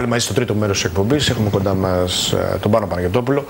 πάλι μαζί στο τρίτο μέρος της εκπομπής. Έχουμε κοντά μας ε, τον Πάνο Παναγιώτοπουλο,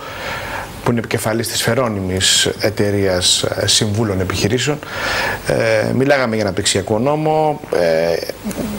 που είναι επικεφαλής της φερόνιμης εταιρείας ε, συμβούλων επιχειρήσεων. Ε, μιλάγαμε για αναπτυξιακό νόμο. Ε,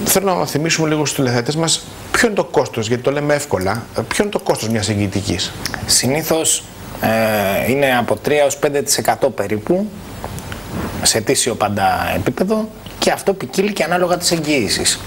θέλω να θυμίσουμε λίγο στους τηλεθεατές μας ποιο είναι το κόστος, γιατί το λέμε εύκολα, ποιο είναι το κόστος μιας εγγυητικής; Συνήθως ε, είναι από 3 έως 5% περίπου σε αιτήσιο πάντα επίπεδο και αυτό ποικίλει και ανάλογα της εγγύησης.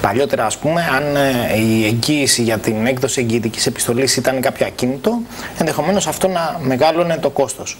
Παλιότερα, ας πούμε, αν ε, η εγγύηση για την έκδοση εγγυητικής επιστολής ήταν κάποιο ακίνητο, ενδεχομένως αυτό να μεγάλωνε το κόστος.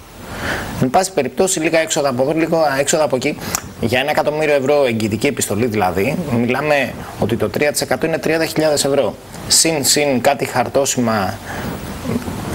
Εν πάση περιπτώσει, λίγα έξοδα από εδώ, λίγα έξοδα από εκεί. Για ένα εκατομμύριο ευρώ εγγυητική επιστολή δηλαδή, μιλάμε ότι το 3% είναι 30.000 ευρώ. Συν, συν κάτι χαρτόσημα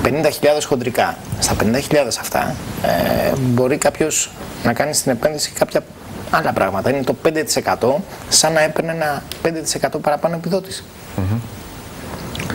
50.000 χοντρικά. Στα 50.000 αυτά ε, μπορεί κάποιος να κάνει στην επένδυση κάποια άλλα πράγματα. Είναι το 5% σαν να έπαιρνε ένα 5% παραπάνω επιδότηση.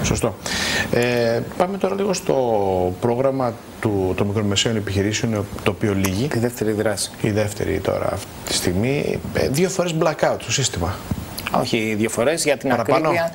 Σωστό. Ε, πάμε τώρα λίγο στο πρόγραμμα του, των μικρομεσαίων επιχειρήσεων, το οποίο λύγει. Τη δεύτερη δράση. Η δεύτερη τώρα αυτή τη στιγμή. Ε, δύο φορές blackout στο σύστημα. Όχι δύο φορές, για την Παραπάνω; ακρίβεια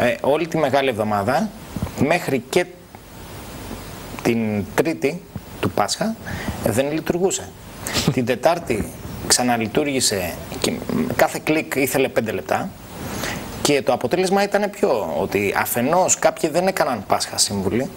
ε, όλη τη μεγάλη εβδομάδα μέχρι και την Τρίτη του Πάσχα ε, δεν λειτουργούσε. την Τετάρτη ξαναλειτουργήσε και κάθε κλικ ήθελε 5 λεπτά και το αποτέλεσμα ήταν ποιο, ότι αφενός κάποιοι δεν έκαναν Πάσχα σύμβουλοι,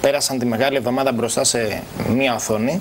πέρασαν τη μεγάλη εβδομάδα μπροστά σε μία οθόνη,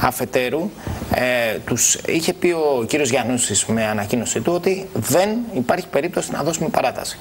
αφετέρου ε, τους είχε πει ο κύριος Γιαννούσης με ανακοίνωσή του ότι δεν υπάρχει περίπτωση να δώσουμε παράταση.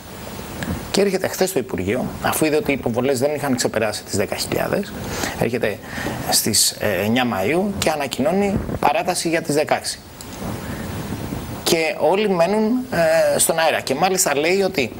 Και έρχεται χθες το Υπουργείο, αφού είδε ότι οι υποβολές δεν είχαν ξεπεράσει τις 10.000, έρχεται στις 9 ε, Μαου και ανακοινώνει παράταση για τις 16. Και όλοι μένουν ε, στον αέρα. Και μάλιστα λέει ότι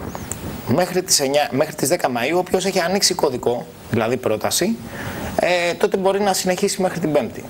μέχρι τις, 9, μέχρι τις 10 Μαΐου όποιος έχει ανοίξει κωδικό, δηλαδή πρόταση, ε, τότε μπορεί να συνεχίσει μέχρι την Πέμπτη.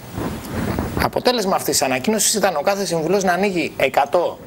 Αποτέλεσμα αυτής της ανακοίνωσης ήταν ο κάθε συμβουλός να ανοίγει 100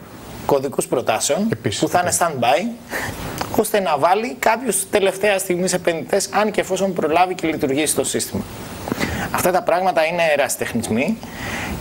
κωδικούς προτάσεων Επίσης, που θα είναι stand-by ώστε να βάλει κάποιου τελευταία στιγμή επενδυτές, αν και εφόσον προλάβει και λειτουργήσει το σύστημα. Αυτά τα πράγματα είναι ερασιτεχνισμοί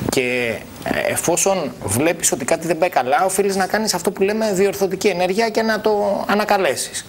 και ε, εφόσον βλέπεις ότι κάτι δεν πάει καλά, οφείλεις να κάνεις αυτό που λέμε διορθωτική ενέργεια και να το ανακαλέσεις.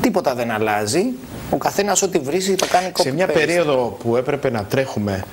Τίποτα δεν αλλάζει. Ο καθένας ό,τι βρίζει το κάνει Σε μια περίοδο που έπρεπε να τρέχουμε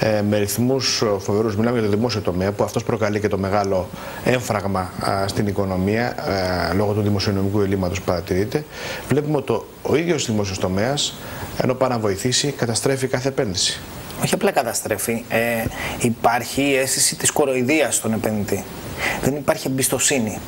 ε, με ρυθμούς φοβερούς, μιλάμε για το δημόσιο τομέα, που αυτός προκαλεί και το μεγάλο έμφραγμα στην οικονομία ε, λόγω του δημοσιονομικού ελλείμματος που παρατηρείται, βλέπουμε ότι ο ίδιος δημόσιος τομέας, ενώ πάει να βοηθήσει, καταστρέφει κάθε επένδυση. Όχι απλά καταστρέφει. Ε, υπάρχει η αίσθηση της κοροϊδίας στον επενδυτή. Δεν υπάρχει εμπιστοσύνη.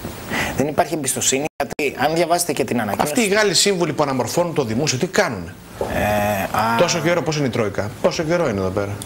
Δεν υπάρχει εμπιστοσύνη γιατί αν διαβάσετε και την ανακοίνωση. Αυτοί οι Γάλλοι σύμβουλοι που αναμορφώνουν το δημόσιο, τι κάνουν. Ε, α... Τόσο καιρό, πώς είναι η Τρόικα, πόσο καιρό είναι εδώ πέρα;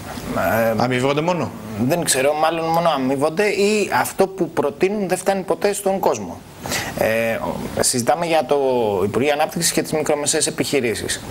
Ε, αμοιβόνται μόνο; Δεν ξέρω, μάλλον μόνο αμοιβόνται ή αυτό που προτείνουν δεν φτάνει ποτέ στον κόσμο. Ε, συζητάμε για το Υπουργείο Ανάπτυξης και τις μικρομεσαίες επιχειρήσεις.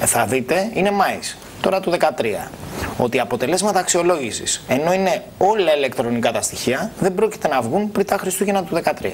Ε, θα δείτε, είναι Μάη, τώρα του 2013 ότι αποτελέσματα αξιολόγησης, ενώ είναι όλα ηλεκτρονικά τα στοιχεία, δεν πρόκειται να βγουν πριν τα Χριστούγεννα του 2013.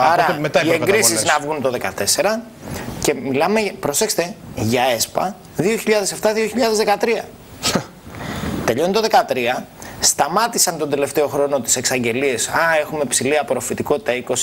Άρα μετά οι εγκρίσεις να βγουν το 2014 και μιλάμε, προσέξτε, για ΕΣΠΑ 2007-2013. Τελειώνει το 2013, σταμάτησαν τον τελευταίο χρόνο τις εξαγγελίες «Α, έχουμε ψηλή απορροφητικότητα 20%».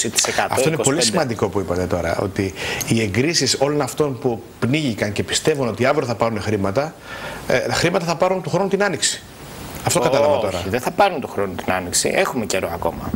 Αυτό είναι πολύ σημαντικό που είπατε τώρα, ότι οι εγκρίσεις όλων αυτών που πνίγηκαν και πιστεύουν ότι αύριο θα πάρουν χρήματα, ε, χρήματα θα πάρουν του χρόνου την άνοιξη. Αυτό κατάλαβα τώρα. δεν θα πάρουν του χρόνου την άνοιξη. Έχουμε καιρό ακόμα.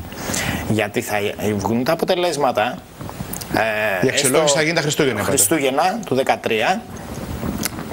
Γιατί θα βγουν τα αποτελέσματα. Ε, Η αξιολόγηση θα γίνει τα Χριστούγεννα. Χριστούγεννα του 2013.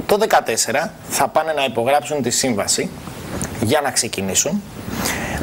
Το 2014 θα πάνε να υπογράψουν τη σύμβαση για να ξεκινήσουν.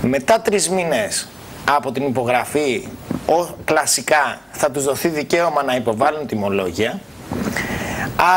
Μετά τρεις μήνες από την υπογραφή, ο, κλασικά θα τους δοθεί δικαίωμα να υποβάλουν τιμολόγια.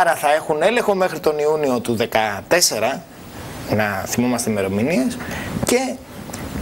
Άρα θα έχουν έλεγχο μέχρι τον Ιούνιο του 2014, να θυμόμαστε ημερομηνίες και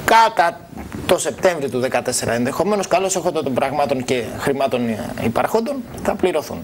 κατά το Σεπτέμβριο του 2014 ενδεχομένως καλώς έχοντα των πραγμάτων και χρημάτων υπαρχόντων θα πληρωθούν.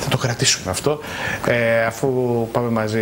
Θα το κρατήσουμε αυτό. Ε, αφού πάμε μαζί,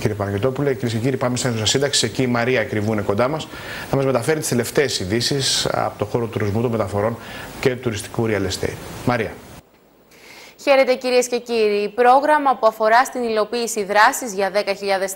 κύριε Παναγιώτοπουλε, κυρίες και κύριοι, πάμε στην σύνταξης. Εκεί η Μαρία Κρυβού είναι κοντά μας. Θα μας μεταφέρει τις τελευταίες ειδήσεις από το χώρο τουρισμού, των μεταφορών και του τουριστικού real estate. Μαρία. Χαίρετε κυρίες και κύριοι. Πρόγραμμα που αφορά στην υλοποίηση δράσης για 10.000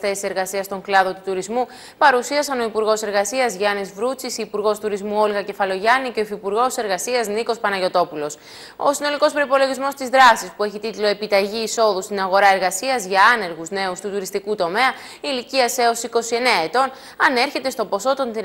θέσεις εργασίας στον κλάδο του τουρισμού παρουσίασαν ο Υπουργός Εργασίας Γιάννης Βρούτσης, η Υπουργός Τουρισμού Όλγα Κεφαλογιάννη και ο Υφυπουργός Εργασίας Νίκος Παναγιοτόπουλος. Ο συνολικός προπολογισμό της δράσης, που έχει τίτλο Επιταγή εισόδου στην αγορά εργασίας για άνεργους νέους του τουριστικού τομέα ηλικία έως 29 ετών, ανέρχεται στο ποσό των 39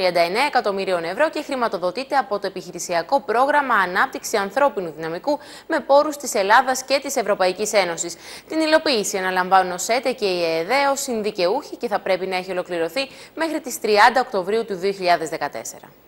εκατομμυρίων ευρώ και χρηματοδοτείται από το επιχειρησιακό πρόγραμμα Ανάπτυξη Ανθρώπινου Δυναμικού με πόρους της Ελλάδας και της Ευρωπαϊκής Ένωσης. Την υλοποίηση αναλαμβάνουν ο ΣΕΤΕ και η ΕΕΔΕ ως συνδικαιούχοι και θα πρέπει να έχει ολοκληρωθεί μέχρι τις 30 Οκτωβρίου του 2014.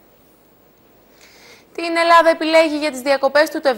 Την Ελλάδα επιλέγει για τις διακοπές του το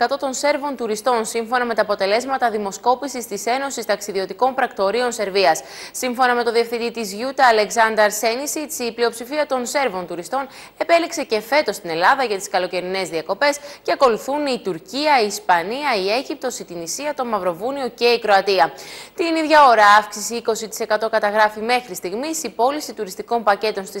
70% των Σέρβων τουριστών, σύμφωνα με τα αποτελέσματα δημοσκόπησης της Ένωσης Ταξιδιωτικών Πρακτορείων Σερβίας. Σύμφωνα με το διευθυντή της Γιούτα, Αλεξάνδρ Σένισιτς, η πλειοψηφία των Σέρβων τουριστών επέλεξε και φέτος την Ελλάδα για τις καλοκαιρινές διακοπές και ακολουθούν η Τουρκία, η Ισπανία, η Αίγυπτος, η Τινησία, το Μαυροβούνιο και η Κροατία. Την ίδια ώρα, αύξηση 20% καταγράφει μέχρι στιγμής η πώληση τουριστικών πακέτων στη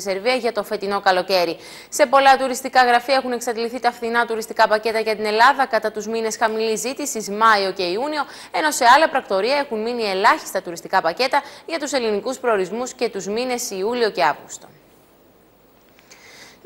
Σερβία για το φετινό καλοκαίρι. Σε πολλά τουριστικά γραφεία έχουν εξαντληθεί τα φθηνά τουριστικά πακέτα για την Ελλάδα κατά τους μήνες χαμηλής ζήτησης Μάιο και Ιούνιο, ενώ σε άλλα πρακτορία έχουν μείνει ελάχιστα τουριστικά πακέτα για τους ελληνικούς προορισμούς και τους μήνες Ιούλιο και Αύγουστο.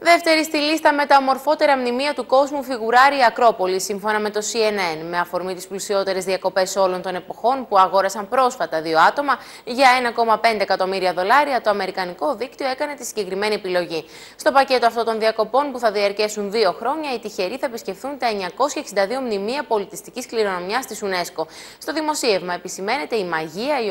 Δεύτερη στη λίστα με τα ομορφότερα μνημεία του κόσμου φιγουράρει η Ακρόπολη, σύμφωνα με το CNN, με αφορμή τις πλουσιότερες διακοπές όλων των εποχών που αγόρασαν πρόσφατα δύο άτομα για 1,5 εκατομμύρια δολάρια. Το Αμερικανικό δίκτυο έκανε τη συγκεκριμένη επιλογή. Στο πακέτο αυτών των διακοπών, που θα διαρκέσουν δύο χρόνια, οι τυχεροί θα επισκεφθούν τα 962 μνημεία πολιτιστικής κληρονομιάς της UNESCO. Στο δημοσίευμα επισημαίνεται η μαγεία, η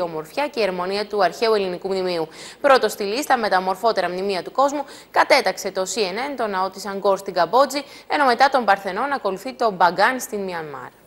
ομορφιά και η ερμονεία του αρχαίου ελληνικού μνημείου. Πρώτος στη λίστα με τα ομορφότερα μνημεία του κόσμου κατέταξε το CNN CNN το ναό της Αγκόρ στην Καμπότζη, ενώ μετά τον Παρθενών ακολουθεί το Μπαγκάν στην Μιανμάρ.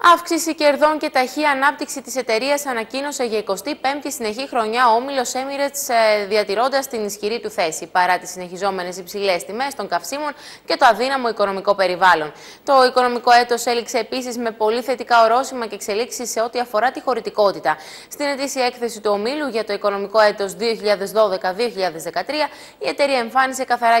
Αύξηση κερδών και ταχύ ανάπτυξη της εταιρείας ανακοίνωσε για 25η συνεχή χρονιά ο όμιλος Emirates, ε, διατηρώντας την ισχυρή του θέση παρά τις συνεχιζόμενες υψηλές τιμές των καυσίμων και το αδύναμο οικονομικό περιβάλλον. Το οικονομικό έτος έληξε επίσης με πολύ θετικά ορόσημα και εξελίξεις σε ό,τι αφορά τη χωρητικότητα. Στην ετήσια έκθεση του ομίλου για το οικονομικό έτος 2012-2013, η εταιρεία εμφάνισε καθαρά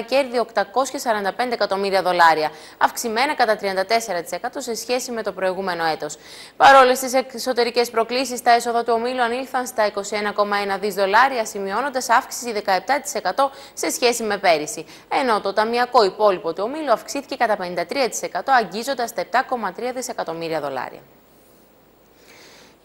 κέρδη 845 εκατομμύρια δολάρια, αυξημένα κατά 34% σε σχέση με το προηγούμενο έτος. Παρόλες τις εξωτερικές προκλήσεις, τα έσοδα του ομίλου ανήλθαν στα 21,1 δι δολάρια, σημειώνοντας αύξηση 17% σε σχέση με πέρυσι. Ενώ το ταμιακό υπόλοιπο του ομίλου αυξήθηκε κατά 53%, αγγίζοντας τα 7,3 δισεκατομμύρια δολάρια.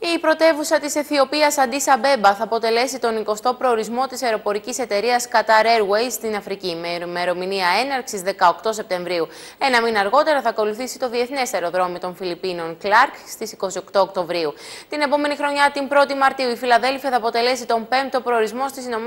Η πρωτεύουσα της Αιθιοπίας, Αντίσα Μπέμπα, θα αποτελέσει τον 20ο προορισμό της αεροπορικής εταιρείας Qatar Airways στην Αφρική, με ημερομηνία έναρξης 18 Σεπτεμβρίου. Ένα μήνα αργότερα θα ακολουθήσει το διεθνές αεροδρόμιο των Φιλιππίνων Clark στις 28 Οκτωβρίου. Την επόμενη χρονιά, την 1η Μαρτίου, η Φιλαδέλφια θα αποτελέσει τον 5ο προορισμό στις ΗΠΑ.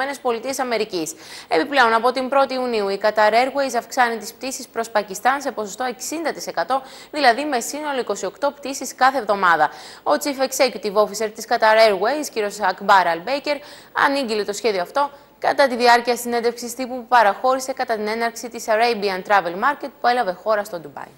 Επιπλέον, από την 1η Ιουνίου, η Qatar Airways αυξάνει τις πτήσεις προς Πακιστάν σε ποσοστό 60%, δηλαδή με σύνολο 28 πτήσεις κάθε εβδομάδα. Ο Chief Executive Executive Officer της Qatar Airways, κ. Ακμπάρ Αλμπέικερ, ανήγγειλε το σχέδιο αυτό κατά τη διάρκεια συνέντευξης τύπου που παραχώρησε κατά την έναρξη της Arabian Travel Market που έλαβε χώρα στο Ντουμπάι.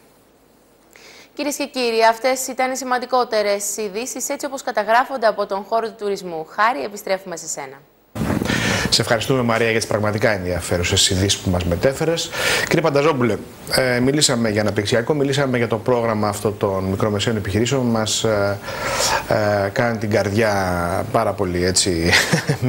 Κυρίες και κύριοι, αυτές ήταν οι σημαντικότερες ειδήσεις έτσι όπως καταγράφονται από τον χώρο του τουρισμού. Χάρη, επιστρέφουμε σε σένα. Σε ευχαριστούμε Μαρία για τις πραγματικά ενδιαφέρουσες ειδήσεις που μας μετέφερες. Κύριε Πανταζόπουλε, ε, μιλήσαμε για αναπτυξιακό, μιλήσαμε για το πρόγραμμα αυτό των μικρομεσαίων επιχειρήσεων. Μας ε, ε, κάνει την καρδιά πάρα πολύ έτσι.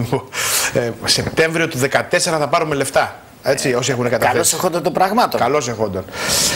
ε, Σεπτέμβριο του 2014 θα πάρουμε λεφτά. Έτσι, όσοι έχουν καταθέσει. Καλώ εχόντων των πραγμάτων. Καλώ εχόντων.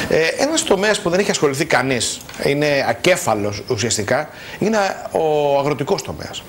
Ε, Ένας τομέας που δεν έχει ασχοληθεί κανείς, είναι ακέφαλος ουσιαστικά, είναι ο αγροτικός τομέας.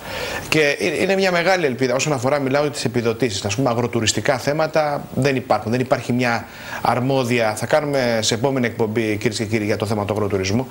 Και είναι μια μεγάλη ελπίδα όσον αφορά, μιλάω για τις επιδοτήσεις. Α πούμε, αγροτουριστικά θέματα δεν υπάρχουν. Δεν υπάρχει μια αρμόδια. Θα κάνουμε σε επόμενη εκπομπή, κυρίες και κύριοι, για το θέμα του αγροτουρισμού.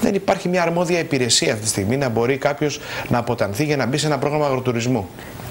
Δεν υπάρχει μια αρμόδια υπηρεσία αυτή τη στιγμή να μπορεί κάποιος να αποτανθεί για να μπει σε ένα πρόγραμμα αγροτουρισμού.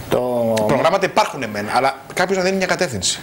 Το... Προγράμματα υπάρχουν εμένα, αλλά κάποιος να δίνει μια κατεύθυνση.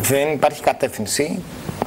Δεν υπάρχει κατεύθυνση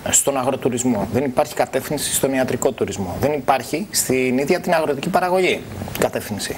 στον αγροτουρισμό. Δεν υπάρχει κατεύθυνση στον ιατρικό τουρισμό. Δεν υπάρχει στην ίδια την αγροτική παραγωγή κατεύθυνση.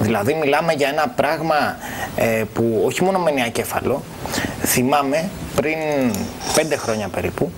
Δηλαδή μιλάμε για ένα πράγμα ε, που όχι μόνο μένει ακέφαλο. Θυμάμαι πριν πέντε χρόνια περίπου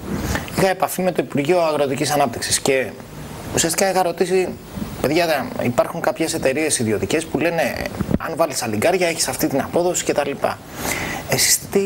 είχα επαφή με το Υπουργείο Αγροτικής Ανάπτυξης και ουσιαστικά είχα ρωτήσει παιδιά υπάρχουν κάποιες εταιρείες ιδιωτικές που λένε αν βάλεις αλιγκάρια έχεις αυτή την απόδοση κτλ. Εσείς τι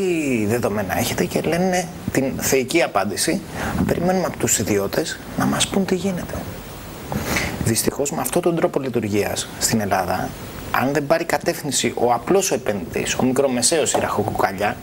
δεδομένα έχετε και λένε την θεϊκή απάντηση. Περιμένουμε από τους ιδιώτες να μας πούν τι γίνεται. Δυστυχώς με αυτόν τον τρόπο λειτουργίας στην Ελλάδα, αν δεν πάρει κατεύθυνση ο απλός ο επενδυτής, ο μικρομεσαίος η ραχοκοκαλιά,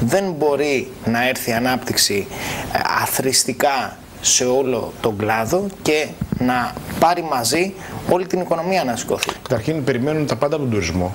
δεν μπορεί να έρθει ανάπτυξη ε, αθρηστικά σε όλο τον κλάδο και να πάρει μαζί όλη την οικονομία να σηκωθεί. Καταρχήν περιμένουν τα πάντα από τον τουρισμό,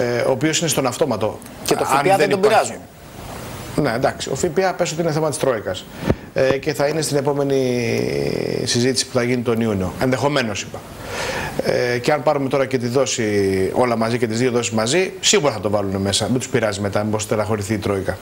ε, ο οποίος είναι στον αυτόματο. Και το ΦΠΑ δεν, δεν τον πειράζουν. Ναι, εντάξει. Ο ΦΠΑ πες ότι είναι θέμα της Τρόικας ε, και θα είναι στην επόμενη συζήτηση που θα γίνει τον Ιούνιο. Ενδεχομένως είπα. Ε, και αν πάρουμε τώρα και τη δόση όλα μαζί και τις δύο δόσεις μαζί, σίγουρα θα το βάλουν μέσα. Μην τους πειράζει μετά, μήπως τεραχωρηθεί η Τρόικα.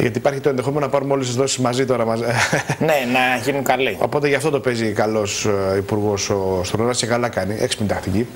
Γιατί υπάρχει το ενδεχόμενο να πάρουμε όλες τις δόσεις μαζί τώρα. Μαζί. ναι, να γίνουν καλοί. Οπότε γι' αυτό το παίζει καλός ε, υπουργός ο Στρονά και καλά κάνει, έξυπνη τακτική.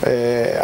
Ε,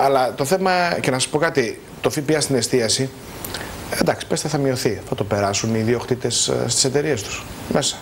αλλά το θέμα, και να σας πω κάτι, το ΦΠΑ στην εστίαση, εντάξει, πέστε θα μειωθεί. Θα το περάσουν οι ιδιοκτήτες ε, στις εταιρείες τους μέσα.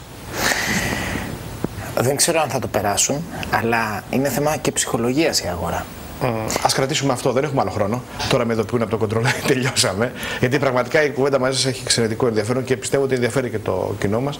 Δεν ξέρω αν θα το περάσουν, αλλά είναι θέμα και ψυχολογίας η αγορά. Mm. Α κρατήσουμε αυτό, δεν έχουμε άλλο χρόνο. Τώρα με ειδοποιούν από το κοντρόλ τελειώσαμε. Γιατί πραγματικά η κουβέντα μαζί σας έχει εξαιρετικό ενδιαφέρον και πιστεύω ότι ενδιαφέρει και το κοινό μας.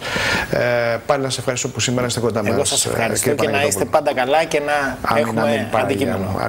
Ε, πάλι να σας ευχαριστώ που σήμερα είστε κοντά μας. Εγώ σας ε, ευχαριστώ και να είστε πάντα καλά και να έχουμε αντικείμενο.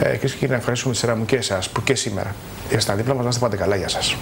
Ε, Κυρίε και κύριοι, να ευχαριστούμε τη σειρά μου και εσάς που και σήμερα ήσασταν δίπλα μας. Να είστε πάντα καλά. Γεια σας.